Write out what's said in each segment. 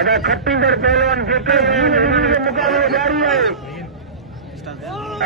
अदा खट्टीगढ़ पहलवान जेके आहिनि हुननि जो मुक़ाबिलो जारी आहे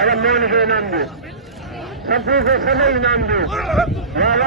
अदा मोहन खे इनाम ॾियो सभु खे सभई इनाम वाह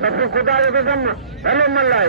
सभु ख़ुदा जो कमु भलो मन लाइ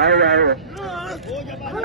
आयो आयो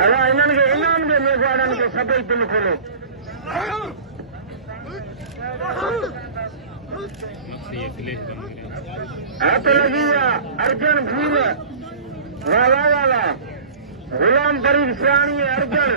अदा खे इनाम ॾियो मेघवाड़नि खे सभई दिलि खोलो। हथ लॻी आहे अर्जन भीम। वाह वाह गुलाम गरीब सियाणी अर्जन।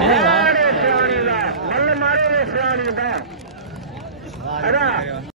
मारे सियाणी का मल मारे सियाणी का